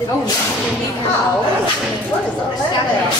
Oh, what is all that?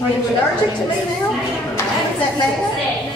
Are you allergic to me now? Is that bad?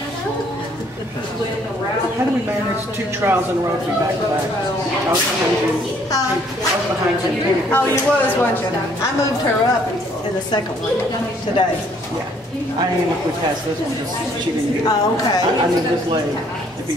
How do we manage two trials in a row to be back to back? I was behind you. I was behind you. Oh, you was, wasn't you? I moved her up in the second one today. Yeah. I ain't if we pass this one, just she didn't get it. Oh, I, I need this leg to be,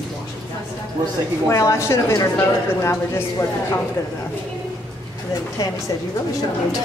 we'll see. He won't Well, I should have been her both, but I was just wasn't confident enough. And then Tammy said, you really should have been. So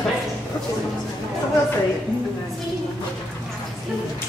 we'll see.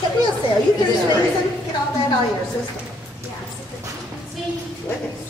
But we'll see. You do sneezing, get all that out of your system. Goodness.